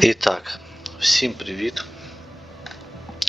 І так, всім привіт.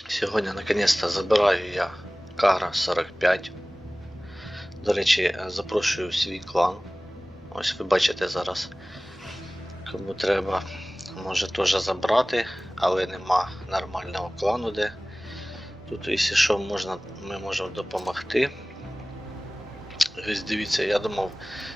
Сьогодні наконец-то забираю я Кара 45. До речі, е, запрошую свій клан. Ось ви бачите зараз. Кому треба, може теж забрати, але нема нормального клану, де. Тут, якщо що, можна, ми можемо допомогти. Ось дивіться, я думав,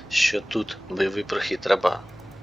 що тут бойовий прохід треба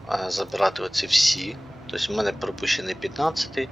е, забирати оці всі. Тобто в мене пропущений 15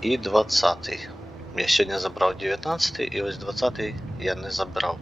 і 20. Я сьогодні забрав 19 і ось 20 я не забрав.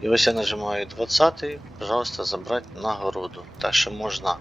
І ось я нажимаю 20, пожалуйста, забрати нагороду. Так що можна,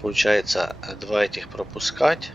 получається, два этих пропускати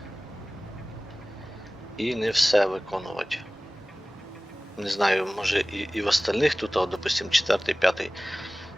і не все виконувати. Не знаю, може і, і в остальних тут, от, допустим, 4, 5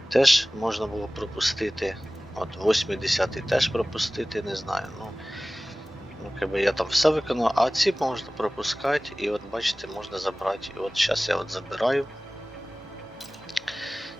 теж можна було пропустити. От 80 теж пропустити, не знаю. Ну, ну якби я там все виконав, а ці можна пропускати, і от бачите, можна забрати. І от зараз я от забираю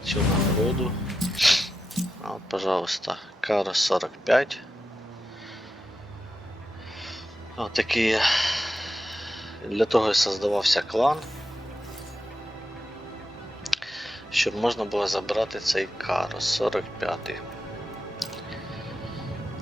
цю нагороду. От, пожалуйста, Кара 45. От такі. Для того і создавався клан. Щоб можна було забрати цей Каро 45.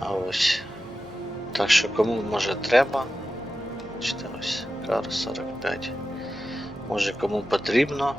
А ось. Так що кому може треба. Бачите, ось Кар 45. Може кому потрібно.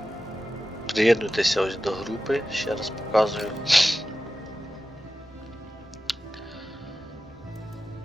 Приєднуйтеся ось до групи, ще раз показую.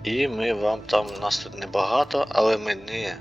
І ми вам там, нас тут небагато, але ми не,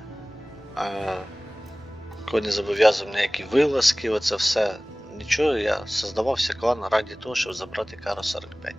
е, не зобов'язуємо ніякі вилазки, оце все. Нічого, я создавався клан раді того, щоб забрати Каро 45.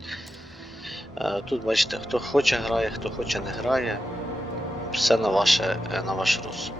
Е, Тут бачите, хто хоче грає, хто хоче не грає. Все на, ваше, е, на ваш розсуд.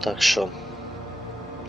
Так що,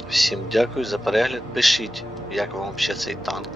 всім дякую за перегляд. Пишіть, як вам взагалі цей танк.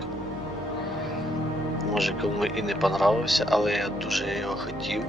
Може кому і не понравився, але я дуже його хотів,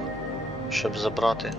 щоб забрати.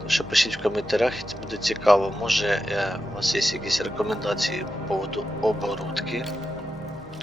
Так що пишіть в коментарях, буде цікаво. Може е, у вас є якісь рекомендації по поводу оборудки.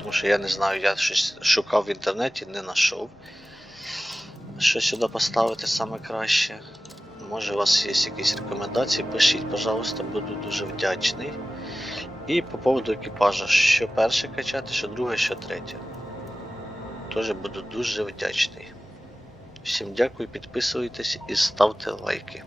Тому що я не знаю, я щось шукав в інтернеті, не знайшов. Що сюди поставити саме краще. Може у вас є якісь рекомендації, пишіть, пожалуйста, буду дуже вдячний. І по поводу екіпажа, що перше качати, що друге, що третє. Теж буду дуже вдячний. Всім дякую, підписуйтесь і ставте лайки.